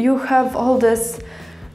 You have all this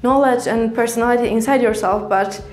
knowledge and personality inside yourself, but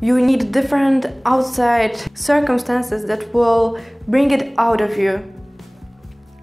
you need different outside circumstances that will bring it out of you.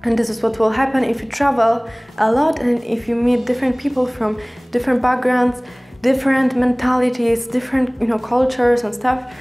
And this is what will happen if you travel a lot and if you meet different people from different backgrounds, different mentalities, different you know cultures and stuff,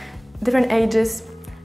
different ages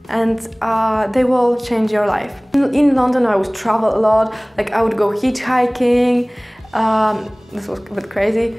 and uh, they will change your life. In, in, London, I would travel a lot. Like I would go hitchhiking. Um, this was a bit crazy.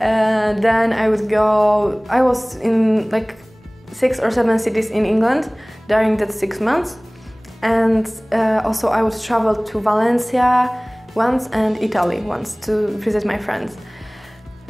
and then I would go. I was in like six or seven cities in England during that six months, and uh, also I would travel to Valencia once and Italy once to visit my friends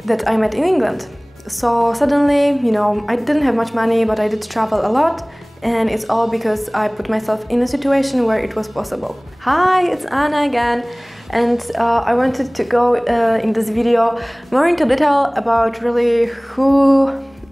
that I met in England. So suddenly, you know, I didn't have much money, but I did travel a lot and it's all because I put myself in a situation where it was possible. Hi, it's Anna again and uh, I wanted to go uh, in this video more into detail about really who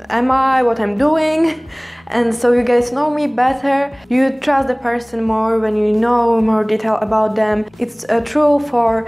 am I, what I'm doing and so you guys know me better. You trust the person more when you know more detail about them. It's uh, true for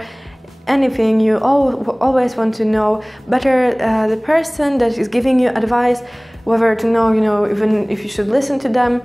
anything you always want to know better uh, the person that is giving you advice whether to know, you know, even if you should listen to them.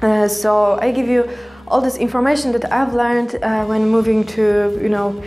Uh, so I give you all this information that I've learned uh, when moving to, you know,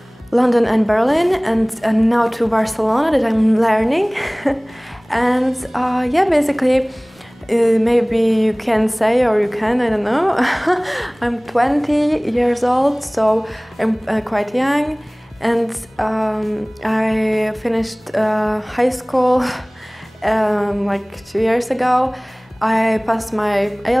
London and Berlin and, and now to Barcelona that I'm learning. and uh, yeah, basically, uh, maybe you can say or you can, I don't know. I'm 20 years old, so I'm uh, quite young and um, I finished uh, high school um, like two years ago. I passed my A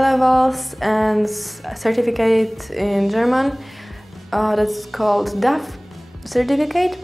levels and certificate in German. Uh, that's called DAF certificate.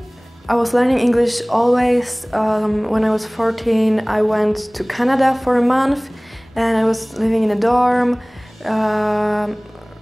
I was learning English always. Um, when I was 14, I went to Canada for a month and I was living in a dorm uh,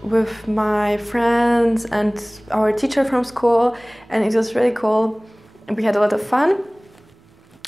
with my friends and our teacher from school, and it was really cool. We had a lot of fun.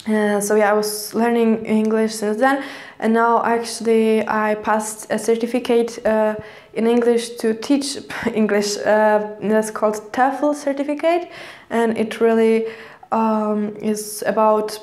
Uh, so yeah, I was learning English since then, and now actually I passed a certificate uh, in English to teach English. Uh, that's called TEFL certificate, and it really um, is about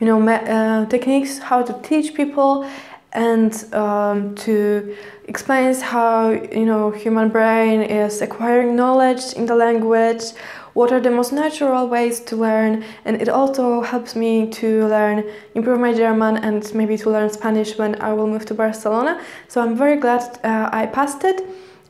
you know uh, techniques how to teach people and um, to explain how you know human brain is acquiring knowledge in the language what are the most natural ways to learn and it also helps me to learn improve my german and maybe to learn spanish when i will move to barcelona. So i'm very glad uh, i passed it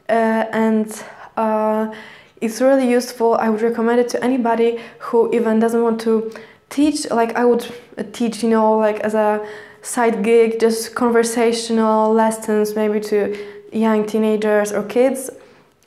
uh, and uh, it's really useful. I would recommend it to anybody who even doesn't want to teach. Like i would teach you know like as a side gig just conversational lessons maybe to young teenagers or kids.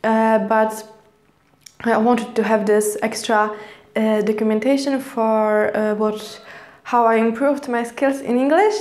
Uh, but I wanted to have this extra uh, documentation for uh, what how I improved my skills in English.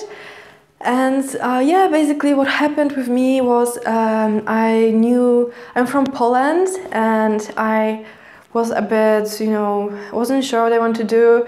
And uh, yeah, basically what happened with me was um, I knew I'm from Poland and I was a bit, you know, wasn't sure what I want to do.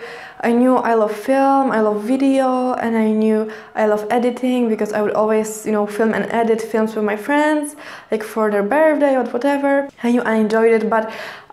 I knew I love film, I love video, and I knew I love editing because I would always, you know, film and edit films with my friends, like for their birthday or whatever. I knew I enjoyed it, but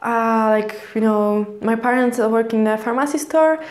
uh, like, you know, my parents work in a pharmacy store,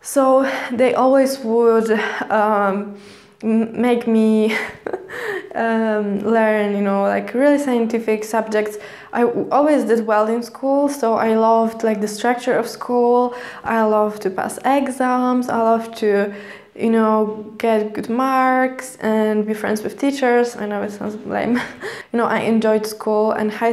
so they always would um, make me um, learn, you know, like really scientific subjects. I always did well in school, so I loved like the structure of school. I love to pass exams. I love to, you know, get good marks and be friends with teachers. I know it sounds lame. you know, I enjoyed school and high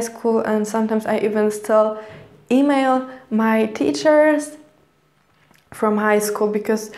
school, and sometimes I even still email my teachers from high school because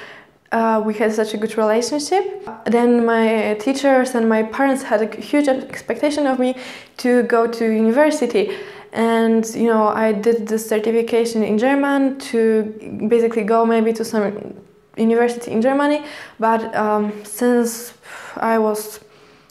uh, we had such a good relationship. Then my teachers and my parents had a huge expectation of me to go to university. And you know, I did the certification in German to basically go maybe to some university in Germany. But um, since I was,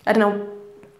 I don't know,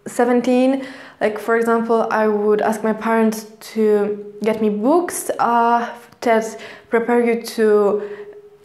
17, like for example, I would ask my parents to get me books uh, that prepare you to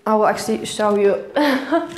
I will actually show you. uh,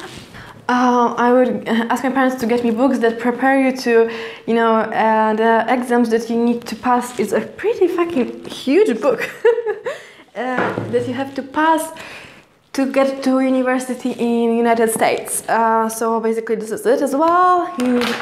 I would ask my parents to get me books that prepare you to, you know, uh, the exams that you need to pass. It's a pretty fucking huge book. uh, that you have to pass to get to university in United States. Uh, so basically this is it as well. You need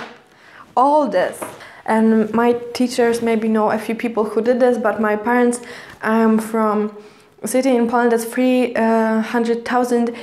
all this. And my teachers maybe know a few people who did this, but my parents, I'm from city in Poland that's 300,000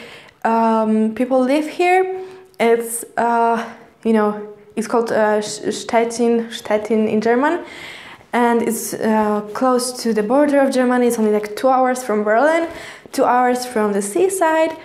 um, people live here. It's, uh, you know, it's called uh, Szczecin, Stettin in German. And it's uh, close to the border of Germany. It's only like two hours from Berlin, two hours from the seaside.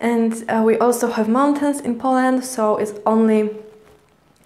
And uh, we also have mountains in Poland, so it's only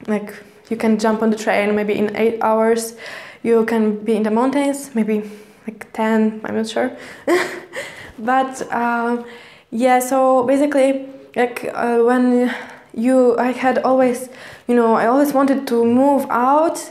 like you can jump on the train maybe in eight hours. You can be in the mountains, maybe like 10, I'm not sure. but um, yeah, so basically, like uh, when you, I had always, you know, I always wanted to move out.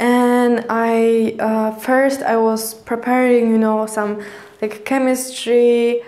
And I uh, first I was preparing, you know, some like chemistry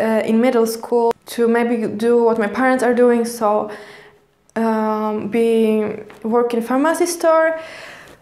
uh, in middle school to maybe do what my parents are doing. So um, being work in pharmacy store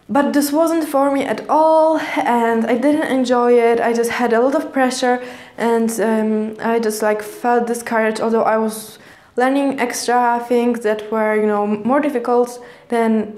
but this wasn't for me at all and i didn't enjoy it. I just had a lot of pressure and um, i just like felt discouraged. Although i was learning extra things that were you know more difficult than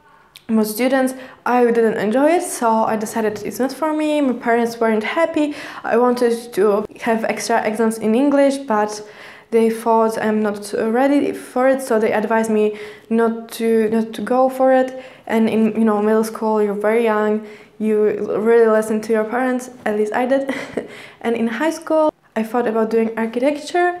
most students i didn't enjoy it. So i decided it's not for me. My parents weren't happy. I wanted to have extra exams in english but they thought I'm not ready for it, so they advised me not to not to go for it. And in you know middle school, you're very young, you really listen to your parents. At least I did. and in high school, I thought about doing architecture.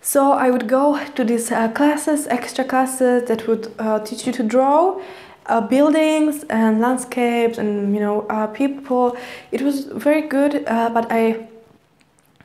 So I would go to these uh, classes, extra classes that would uh, teach you to draw. Uh, buildings and landscapes and you know uh, people it was very good uh, but i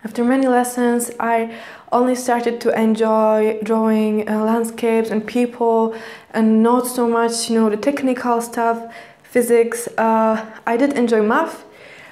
after many lessons, I only started to enjoy drawing uh, landscapes and people and not so much, you know, the technical stuff, physics. Uh, I did enjoy math,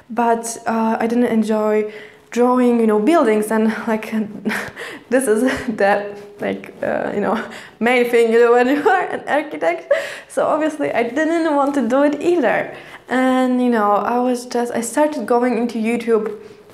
but uh, I didn't enjoy drawing, you know, buildings and like this is that like uh, you know main thing you know when you are an architect. So obviously I didn't want to do it either, and you know I was just I started going into YouTube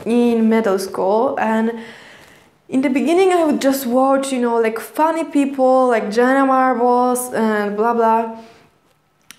in middle school and in the beginning I would just watch, you know, like funny people like Jenna Marbles and blah blah.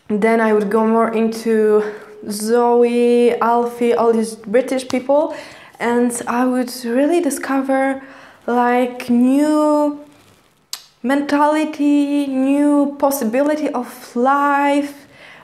Then I would go more into Zoe, Alfie, all these British people, and I would really discover like new mentality, new possibility of life,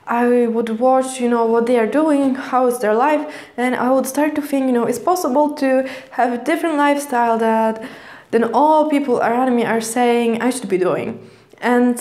I would watch, you know, what they are doing, how is their life, and I would start to think, you know, it's possible to have a different lifestyle that than all people around me are saying I should be doing. And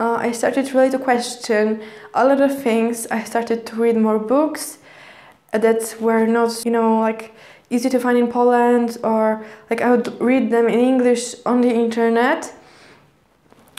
uh, I started really to question a lot of things. I started to read more books that were not, you know, like easy to find in Poland, or like I would read them in English on the internet,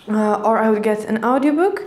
uh, or I would get an audiobook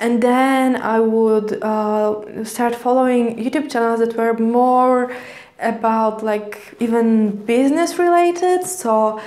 and then I would uh, start following YouTube channels that were more about like even business related. So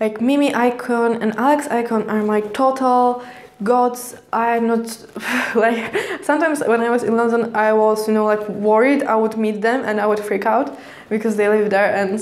like Mimi Ikonn and Alex Ikonn are my total gods. I'm not like sometimes when I was in London, I was you know like worried I would meet them and I would freak out because they live there and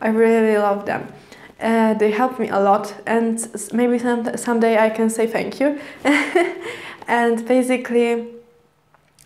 I really love them. Uh, they helped me a lot and maybe some, someday I can say thank you. and basically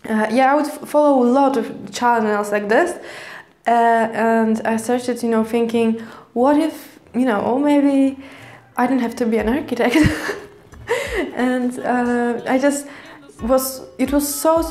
uh, yeah i would follow a lot of channels like this. Uh, and i started you know thinking what if you know or maybe i didn't have to be an architect. And uh, i just was it was so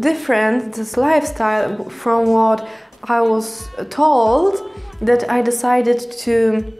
different this lifestyle from what i was told that i decided to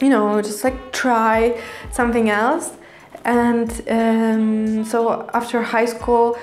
you know just like try something else and um, so after high school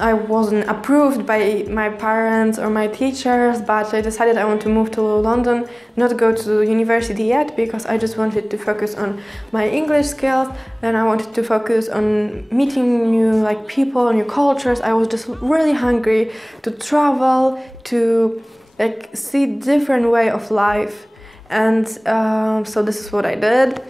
I wasn't approved by my parents or my teachers, but I decided I want to move to London, not go to university yet, because I just wanted to focus on my English skills. And I wanted to focus on meeting new like people, new cultures. I was just really hungry to travel, to like see different way of life, and um, so this is what I did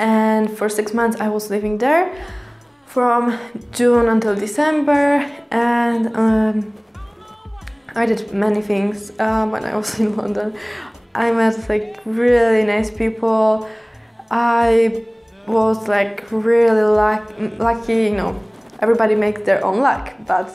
and for six months I was living there from June until December and um, I did many things um, when I was in London. I met like really nice people. I was like really luck- lucky, you know, everybody makes their own luck, but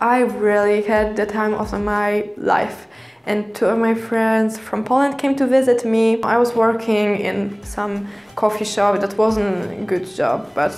I really had the time of my life. And two of my friends from Poland came to visit me. I was working in some coffee shop that wasn't a good job, but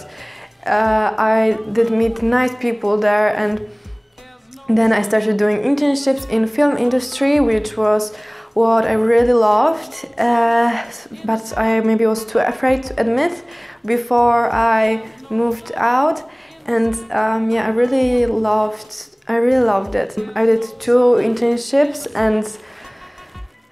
uh, I did meet nice people there and then I started doing internships in film industry, which was what I really loved, uh, but I maybe was too afraid to admit before I moved out. And um, yeah, I really loved. I really loved it. I did two internships and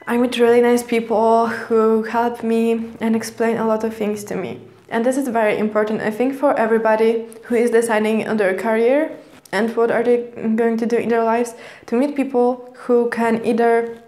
I meet really nice people who help me and explain a lot of things to me. And this is very important, I think, for everybody who is deciding on their career and what are they going to do in their lives to meet people who can either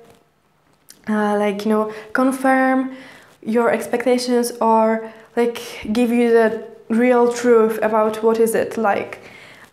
uh, like you know confirm your expectations or like give you the real truth about what is it like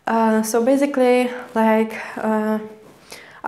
uh, so basically like uh,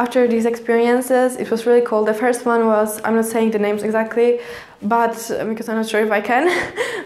after these experiences it was really cool the first one was i'm not saying the names exactly but uh, because i'm not sure if i can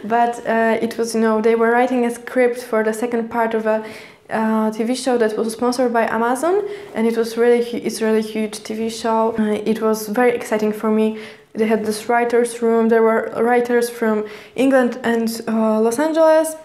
but uh, it was you know they were writing a script for the second part of a uh, TV show that was sponsored by Amazon, and it was really it's really huge TV show. Uh, it was very exciting for me. They had this writers' room. There were writers from England and uh, Los Angeles,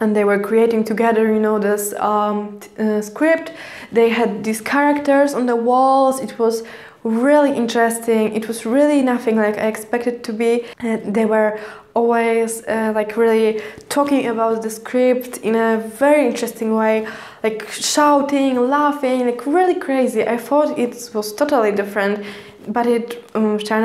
and they were creating together, you know, this um, uh, script. They had these characters on the walls. It was really interesting. It was really nothing like I expected to be. And they were always uh, like really talking about the script in a very interesting way, like shouting, laughing, like really crazy. I thought it was totally different, but it um, turned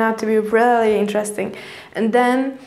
out to be really interesting. And then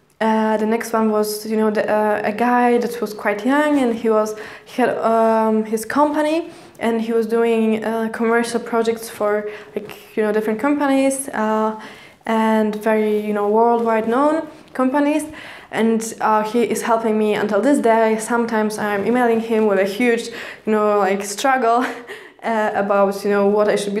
uh, the next one was, you know, the, uh, a guy that was quite young, and he was he had um, his company, and he was doing uh, commercial projects for like you know different companies uh, and very you know worldwide known companies. And uh, he is helping me until this day. Sometimes I'm emailing him with a huge, you know, like struggle. Uh, about you know what I should be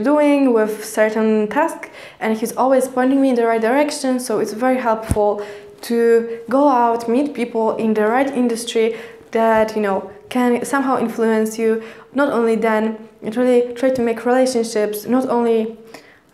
doing with certain task and he's always pointing me in the right direction so it's very helpful to go out, meet people in the right industry that you know can somehow influence you. Not only then, and really try to make relationships. Not only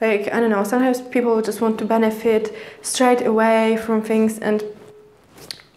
like I don't know. Sometimes people just want to benefit straight away from things, and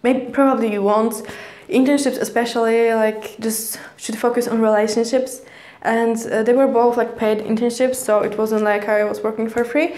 maybe probably you won't. Internships, especially, like just should focus on relationships. And uh, they were both like paid internships, so it wasn't like I was working for free.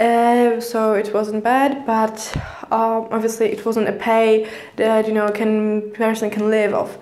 Uh, so it wasn't bad, but um, obviously it wasn't a pay that you know can person can live off.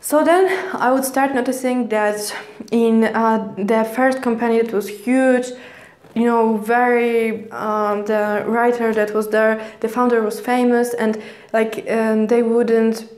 So then I would start noticing that in uh, the first company that was huge, you know, very um, the writer that was there, the founder was famous, and like um, they wouldn't.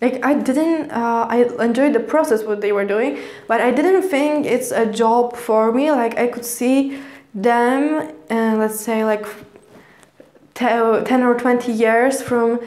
Like I didn't, uh, I enjoyed the process what they were doing, but I didn't think it's a job for me. Like I could see them, uh, let's say like 10 or 20 years from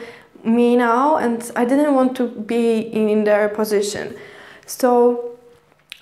me now and I didn't want to be in their position. So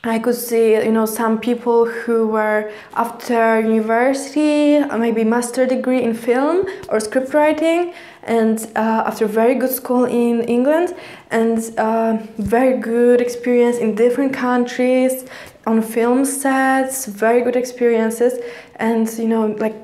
I could see, you know, some people who were after university, maybe master degree in film or script writing, and uh, after very good school in England and uh, very good experience in different countries on film sets, very good experiences, and you know, like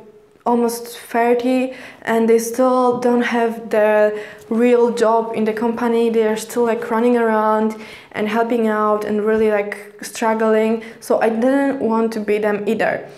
almost 30 and they still don't have their real job in the company. They are still like running around and helping out and really like struggling. So i didn't want to be them either.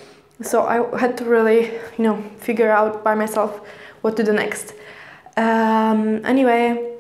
So i had to really you know figure out by myself what to do next. Um, anyway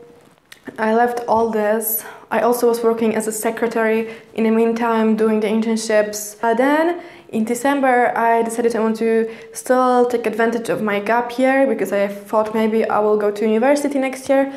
i left all this. I also was working as a secretary in the meantime doing the internships. Uh, then in December, I decided I want to still take advantage of my gap year because I thought maybe I will go to university next year.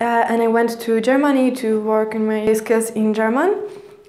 Uh, and I went to Germany to work on my skills in German.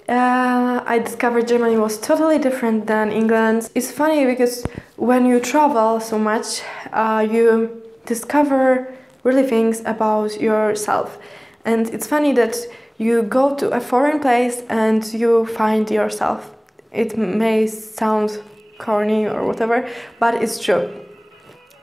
Uh, I discovered Germany was totally different than England. It's funny because when you travel so much, uh, you discover really things about yourself. And it's funny that you go to a foreign place and you find yourself. It may sound corny or whatever, but it's true.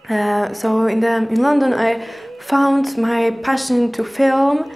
Uh, so in the in London, I found my passion to film,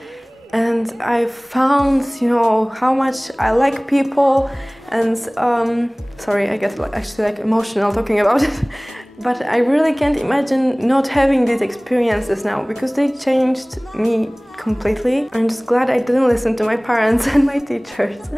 and I found you know how much I like people, and um, sorry, I get like, actually like emotional talking about it. but I really can't imagine not having these experiences now because they changed me completely. I'm just glad I didn't listen to my parents and my teachers.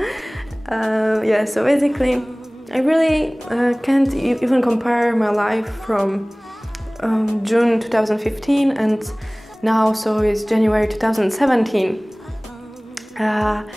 Uh, yeah, so basically, I really uh, can't even compare my life from um, June 2015 and now, so it's January 2017. Uh, yes,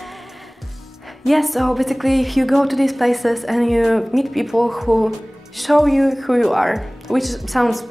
yeah, so basically, if you go to these places and you meet people who show you who you are, which sounds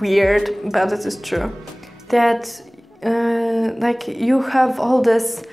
weird, but it is true. That uh, like you have all this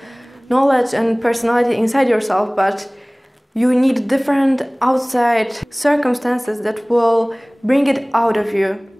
knowledge and personality inside yourself, but you need different outside circumstances that will bring it out of you.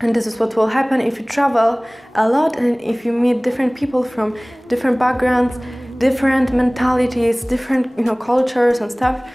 And this is what will happen if you travel a lot and if you meet different people from different backgrounds, different mentalities, different you know cultures and stuff,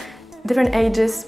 different ages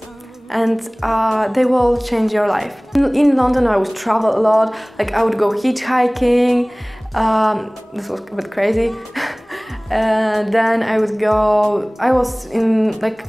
and uh, they will change your life. In, in, London I would travel a lot, like I would go hitchhiking, um, this was a bit crazy. and then I would go, I was in like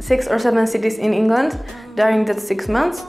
six or seven cities in England during that six months.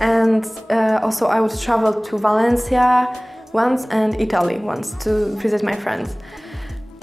And uh, also I would travel to Valencia once and Italy once to visit my friends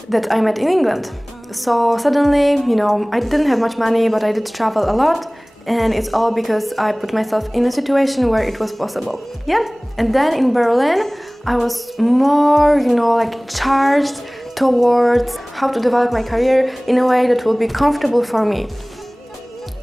that I met in England. So suddenly, you know, I didn't have much money, but I did travel a lot and it's all because I put myself in a situation where it was possible. Yeah, and then in Berlin, I was more, you know, like charged towards how to develop my career in a way that will be comfortable for me.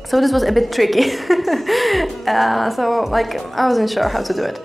So this was a bit tricky. uh, so like I wasn't sure how to do it.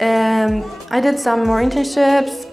Um, I did some more internships.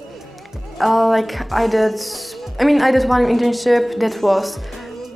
Uh, like I did, I mean, I did one internship that was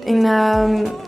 in um,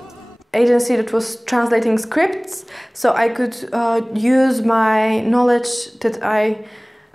agency that was translating scripts so I could uh, use my knowledge that I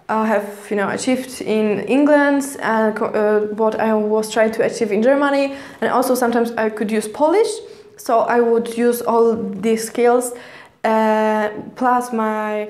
uh, have you know achieved in England and uh, what I was trying to achieve in Germany and also sometimes I could use Polish. So I would use all these skills uh, plus my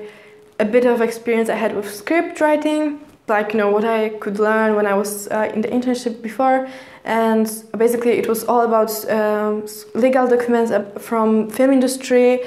a bit of experience I had with script writing like you know what I could learn when I was uh, in the internship before. And basically it was all about um, legal documents uh, from film industry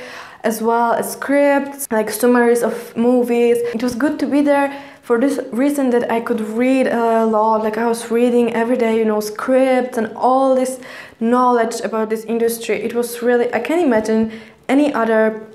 as well as scripts like summaries of movies. It was good to be there for this reason that I could read a lot. Like I was reading every day you know scripts and all this knowledge about this industry. It was really I can't imagine any other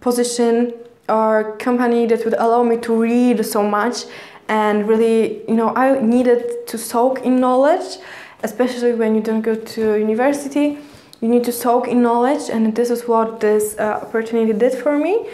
position or company that would allow me to read so much and really, you know, I needed to soak in knowledge, especially when you don't go to university. You need to soak in knowledge, and this is what this uh, opportunity did for me.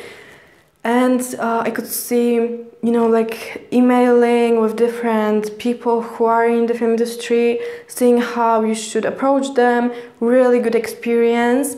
And uh, I could see, you know, like emailing with different people who are in the film industry, seeing how you should approach them. Really good experience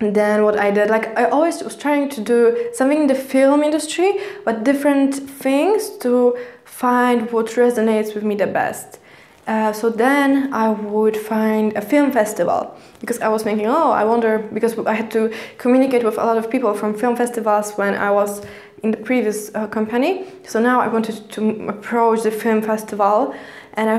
then what I did, like I always was trying to do something in the film industry, but different things to find what resonates with me the best. Uh, so then I would find a film festival because I was thinking, oh, I wonder, because I had to communicate with a lot of people from film festivals when I was in the previous uh, company. So now I wanted to approach the film festival and I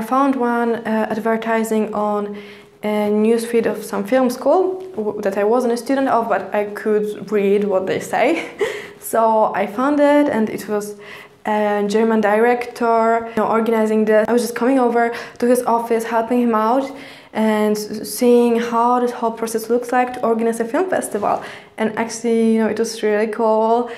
found one uh, advertising on a newsfeed of some film school that I wasn't a student of, but I could read what they say. so I found it, and it was a German director you know, organizing this. I was just coming over to his office, helping him out, and seeing how this whole process looks like to organize a film festival. And actually, you know, it was really cool.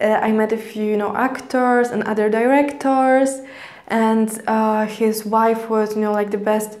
Uh, I met a few, you know, actors and other directors, and uh, his wife was, you know, like the best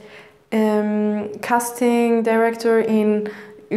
um, casting director in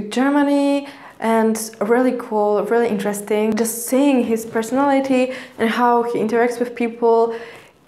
Germany and really cool, really interesting. Just seeing his personality and how he interacts with people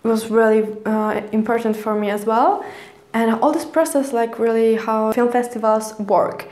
was really uh, important for me as well. And all this process, like really how film festivals work,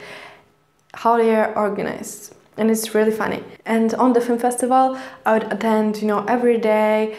how they are organized. And it's really funny. And on the film festival, I would attend, you know, every day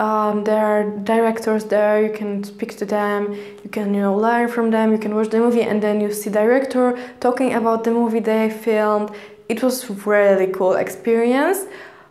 Um, there are directors there. You can speak to them. You can you know learn from them. You can watch the movie, and then you see director talking about the movie they filmed. It was really cool experience,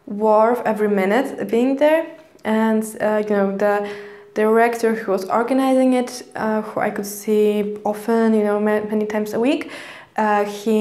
worth every minute being there. And uh, you know the director who was organizing it, uh, who I could see often, you know, many, times a week. Uh, he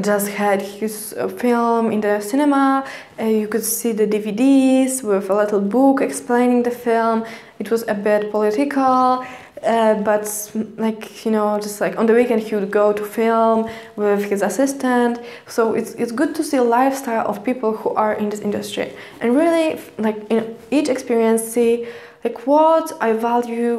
just had his uh, film in the cinema. Uh, you could see the DVDs with a little book explaining the film. It was a bit political, uh, but like you know, just like on the weekend he would go to film with his assistant. So it's it's good to see a lifestyle of people who are in this industry and really like in each experience see like what I value,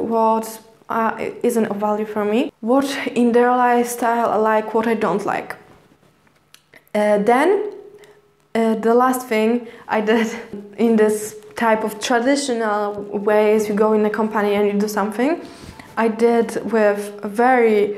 what uh, isn't of value for me, what in their lifestyle I like, what I don't like. Uh, then uh, the last thing I did in this type of traditional ways you go in a company and you do something, I did with a very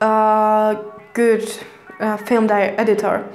uh, good uh, film editor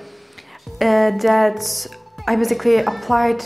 uh, that I basically applied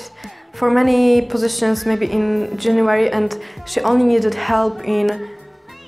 for many positions maybe in January and she only needed help in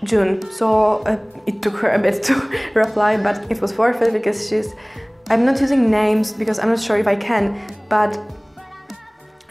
June. So uh, it took her a bit to reply but it was worth it because she's I'm not using names because I'm not sure if I can, but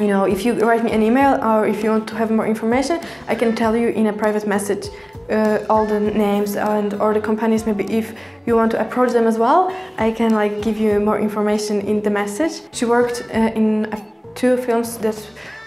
you know, if you write me an email or if you want to have more information, I can tell you in a private message uh, all the names and or the companies. Maybe if you want to approach them as well, I can like give you more information in the message. She worked uh, in two films that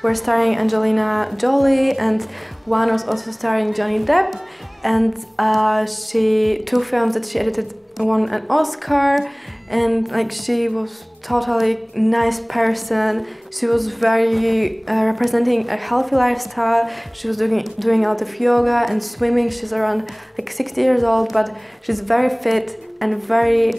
were starring Angelina Jolie and one was also starring Johnny Depp. And uh, she two films that she edited won an Oscar and like she was totally nice person. She was very uh, representing a healthy lifestyle. She was doing doing a lot of yoga and swimming. She's around like 60 years old but she's very fit and very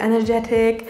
energetic.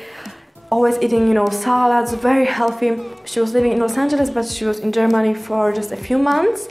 Always eating you know salads very healthy. She was living in los angeles but she was in germany for just a few months.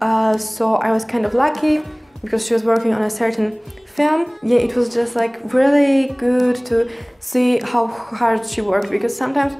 Uh, so i was kind of lucky because she was working on a certain film, yeah, it was just like really good to see how hard she worked because sometimes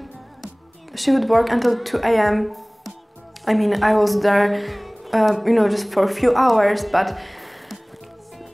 she would work until 2 a.m. I mean, I was there, uh, you know, just for a few hours, but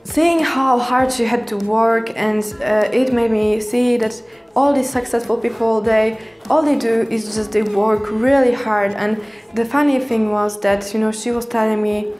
seeing how hard she had to work and uh, it made me see that all these successful people they all they do is just they work really hard and the funny thing was that you know she was telling me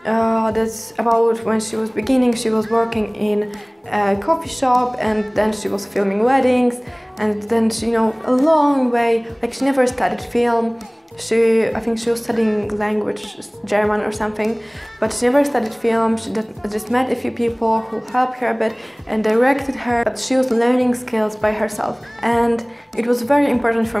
uh, that's about when she was beginning. She was working in a coffee shop and then she was filming weddings and then she, you know, a long way, like she never studied film. She, I think she was studying language, German or something, but she never studied film. She just met a few people who helped her a bit and directed her, but she was learning skills by herself. And it was very important for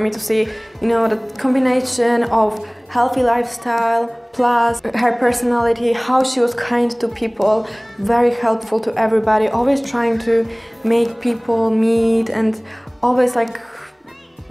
me to see, you know, the combination of healthy lifestyle, plus her personality, how she was kind to people, very helpful to everybody, always trying to make people meet and always like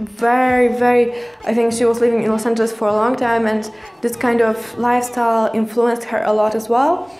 very very i think she was living in los angeles for a long time and this kind of lifestyle influenced her a lot as well.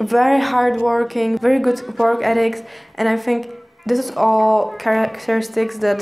Very hardworking very good work ethics and i think this is all characteristics that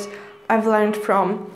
i've learned from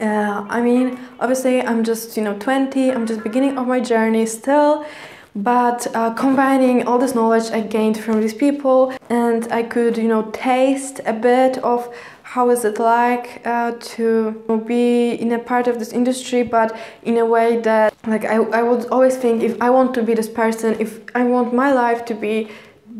uh, I mean, obviously, I'm just you know 20. I'm just beginning of my journey still, but uh, combining all this knowledge I gained from these people, and I could you know taste a bit of how is it like uh, to be in a part of this industry, but in a way that like I, I would always think if I want to be this person, if I want my life to be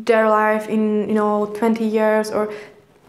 their life in you know 20 years or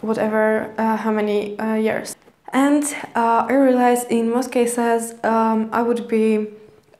whatever uh, how many uh, years and uh, I realized in most cases um, I would be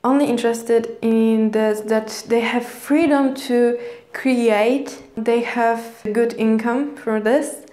only interested in this that they have freedom to create, they have a good income for this,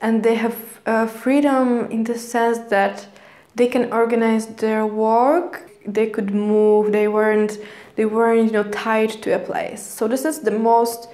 and they have uh, freedom in the sense that they can organize their work, they could move, they weren't they weren't you know tied to a place. So this is the most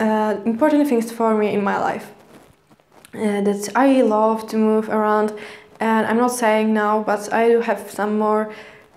uh, important things for me in my life uh, that I love to move around. And I'm not saying now but I do have some more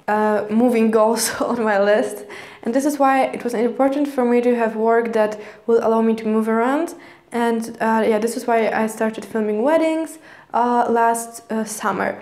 uh, moving goals on my list. And this is why it was important for me to have work that will allow me to move around. And uh, yeah this is why I started filming weddings uh, last uh, summer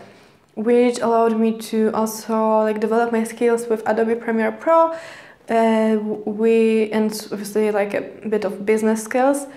which allowed me to also like develop my skills with Adobe Premiere Pro. Uh, we and obviously like a bit of business skills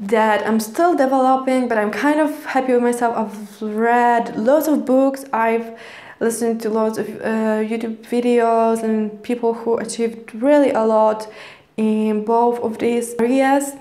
that I'm still developing, but I'm kind of happy with myself. I've read lots of books. I've listened to lots of uh, YouTube videos and people who achieved really a lot in both of these areas.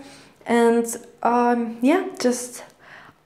And um, yeah, just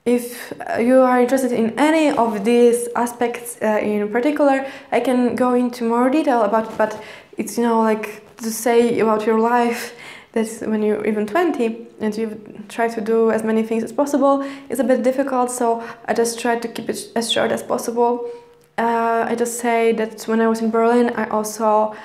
if you are interested in any of these aspects uh, in particular, I can go into more detail about. it, But it's you know like to say about your life that when you're even 20 and you try to do as many things as possible it's a bit difficult. So i just try to keep it as short as possible. Uh, i just say that when i was in berlin i also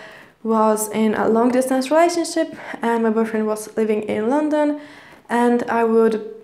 was in a long distance relationship and my boyfriend was living in london. And i would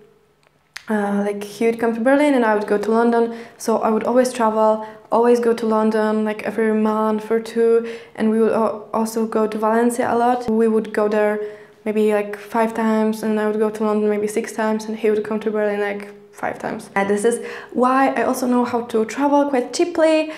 uh, like he would come to berlin and i would go to london. So i would always travel always go to london like every month or two. And we would also go to valencia a lot. We would go there maybe like five times, and I would go to London maybe six times, and he would come to Berlin like five times. And this is why I also know how to travel quite cheaply.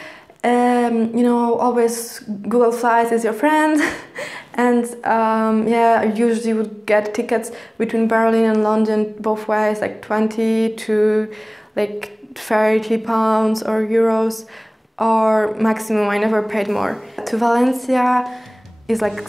Um, you know, always Google Flights is your friend. and um, yeah, I usually would get tickets between Berlin and London both ways, like 20 to like 30 pounds or euros, or maximum. I never paid more. To Valencia is like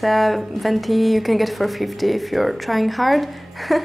70 you can get for 50 if you're trying hard.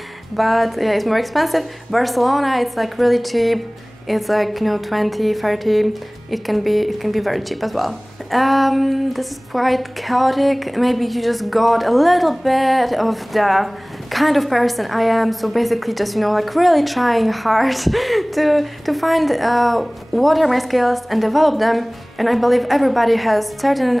But yeah it's more expensive. Barcelona it's like really cheap. It's like you know 20 30 it can be it can be very cheap as well. Um, this is quite chaotic. Maybe you just got a little bit of the kind of person I am. So basically just you know like really trying hard to to find uh, what are my skills and develop them. And I believe everybody has certain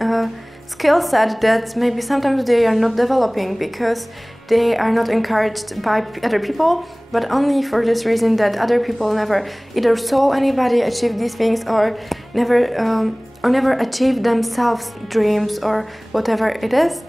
uh, skill set that maybe sometimes they are not developing because they are not encouraged by other people, but only for this reason that other people never either saw anybody achieve these things or never um, or never achieve themselves dreams or whatever it is.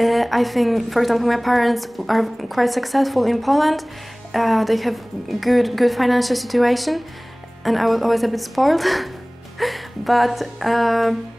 Uh, I think, for example, my parents are quite successful in Poland. Uh, they have good good financial situation, and I was always a bit spoiled. but um,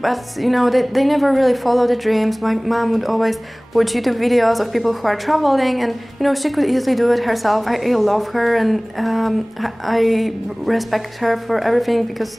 but you know they, they never really follow the dreams. My mom would always watch youtube videos of people who are traveling and you know she could easily do it herself. I, I love her and um, i respect her for everything because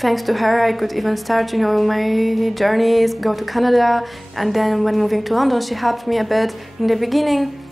thanks to her i could even start you know my journeys go to canada. And then when moving to london she helped me a bit in the beginning.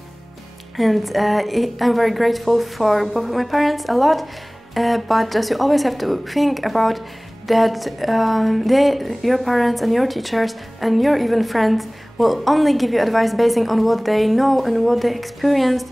And uh, i'm very grateful for both of my parents a lot. Uh, but just you always have to think about that um, they, your parents and your teachers and your even friends will only give you advice basing on what they know and what they experienced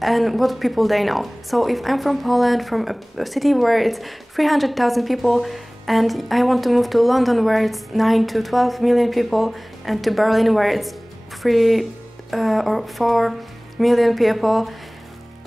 and what people they know. So if I'm from Poland, from a, a city where it's 300,000 people, and I want to move to London where it's 9 to 12 million people, and to Berlin where it's 3 uh, or 4 million people,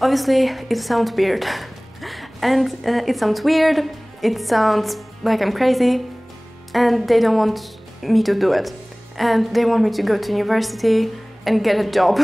obviously it sounds weird. and uh, it sounds weird, it sounds like I'm crazy and they don't want me to do it. And they want me to go to university and get a job.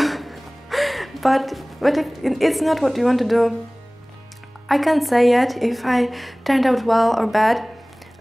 but but it's not what you want to do, I can't say yet if I turned out well or bad.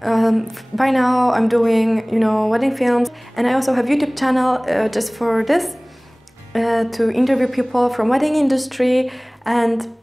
Um, by now I'm doing you know wedding films and I also have YouTube channel uh, just for this uh, to interview people from wedding industry and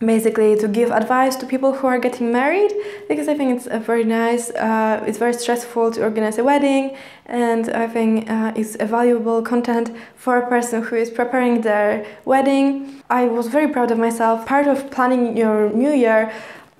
basically to give advice to people who are getting married because I think it's very nice, uh, it's very stressful to organize a wedding and I think uh, it's a valuable content for a person who is preparing their wedding. I was very proud of myself. Part of planning your new year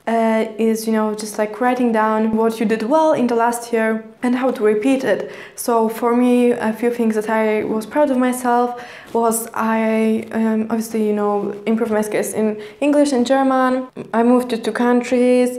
uh, is you know just like writing down what you did well in the last year and how to repeat it. So for me a few things that i was proud of myself was i um, obviously you know improved my skills in english and german. I moved to two countries.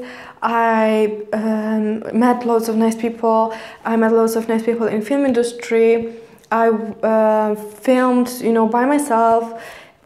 I um, met lots of nice people. I met lots of nice people in film industry. I uh, filmed you know by myself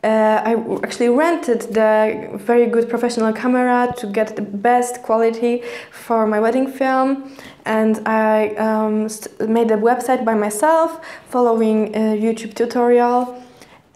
I actually rented the very good professional camera to get the best quality for my wedding film and I um, made a website by myself following a YouTube tutorial.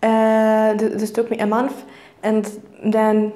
Uh, th this took me a month and then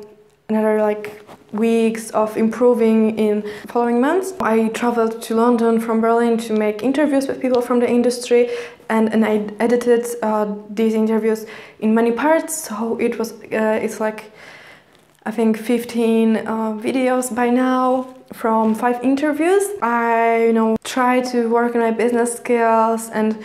another like weeks of improving in following months. I traveled to London from Berlin to make interviews with people from the industry and, and I edited uh, these interviews in many parts so it was uh, it's like I think 15 uh, videos by now from five interviews. I you know try to work on my business skills and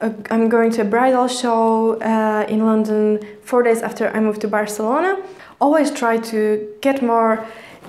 uh, I'm going to a bridal show uh, in London four days after I moved to Barcelona. Always try to get more,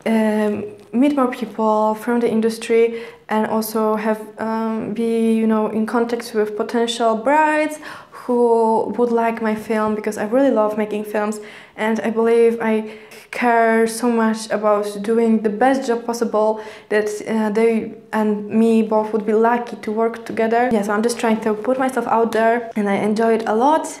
um, meet more people from the industry and also have um, be you know in contact with potential brides who would like my film because I really love making films and I believe I care so much about doing the best job possible that uh, they and me both would be lucky to work together. Yeah, so I'm just trying to put myself out there and I enjoy it a lot.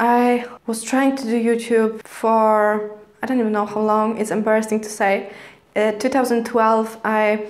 I was trying to do YouTube for I don't even know how long, it's embarrassing to say. Uh, 2012 I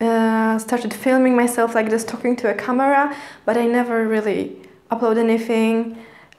uh, started filming myself like this, talking to a camera, but I never really upload anything.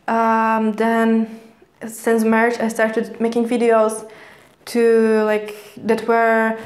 Um, then since March I started making videos to like that were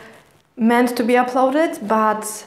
meant to be uploaded, but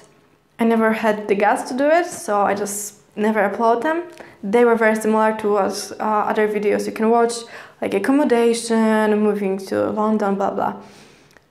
I never had the guts to do it, so I just never upload them. They were very similar to what uh, other videos you can watch, like accommodation, moving to London, blah blah.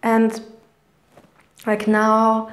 And like now,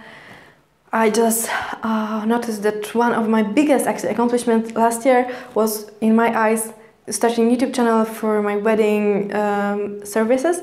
I just uh, noticed that one of my biggest accomplishments last year was, in my eyes, starting YouTube channel for my wedding um, services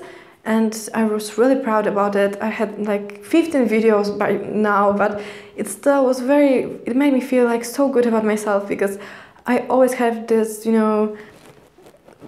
and I was really proud about it. I had like 15 videos by now, but it still was very, it made me feel like so good about myself because I always have this, you know,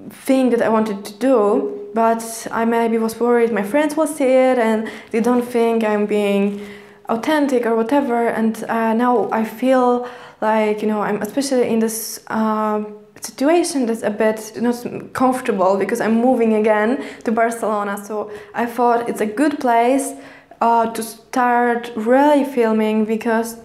thing that I wanted to do, but I maybe was worried my friends will see it and they don't think I'm being authentic or whatever. And uh, now I feel like, you know, I'm especially in this. Uh, situation that's a bit not comfortable because I'm moving again to Barcelona. So I thought it's a good place uh, to start really filming because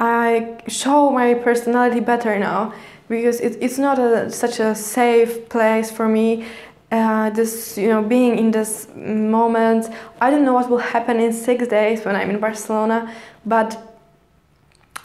I show my personality better now because it, it's not a, such a safe place for me. Uh, this, you know, being in this moment, I don't know what will happen in six days when I'm in Barcelona, but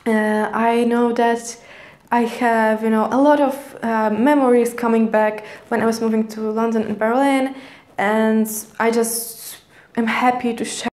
uh, I know that I have, you know, a lot of uh, memories coming back when I was moving to London and Berlin, and I just am happy to share.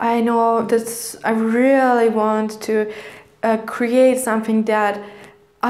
I know that I really want to uh, create something that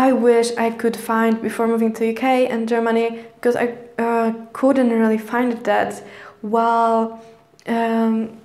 I wish I could find before moving to UK and Germany because I uh, couldn't really find that well um,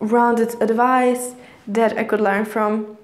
rounded advice that I could learn from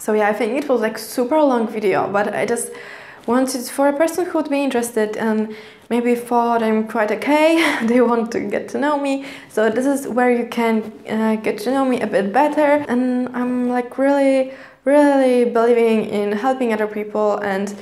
so yeah, I think it was like super long video, but I just wanted for a person who would be interested and maybe thought I'm quite okay, they want to get to know me. So this is where you can uh, get to know me a bit better. And I'm like really, really believing in helping other people and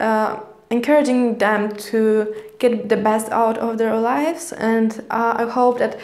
uh, encouraging them to get the best out of their lives. And uh, I hope that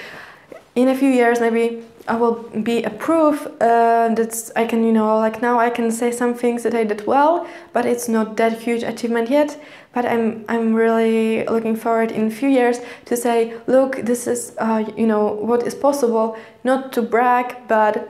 in a few years, maybe I will be a proof uh, that I can, you know, like now I can say some things that I did well, but it's not that huge achievement yet. But I'm, I'm really looking forward in a few years to say, look, this is, uh, you know, what is possible, not to brag, but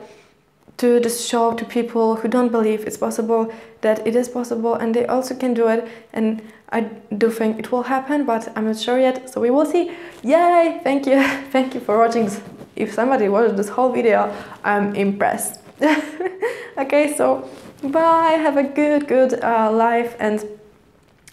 to just show to people who don't believe it's possible that it is possible and they also can do it. And I do think it will happen, but I'm not sure yet. So we will see. Yay! Thank you. Thank you for watching if somebody watched this whole video, I'm impressed. okay, so bye, have a good, good uh, life and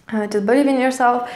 uh, just believe in yourself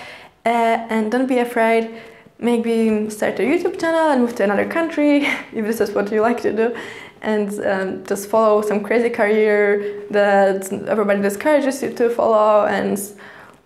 uh, and don't be afraid. Maybe start a YouTube channel and move to another country if this is what you like to do and um, just follow some crazy career that everybody discourages you to follow and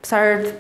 start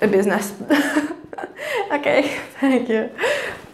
a business. okay, thank you.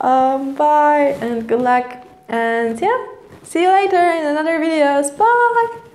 Um, bye and good luck. And yeah, see you later in another videos. Bye.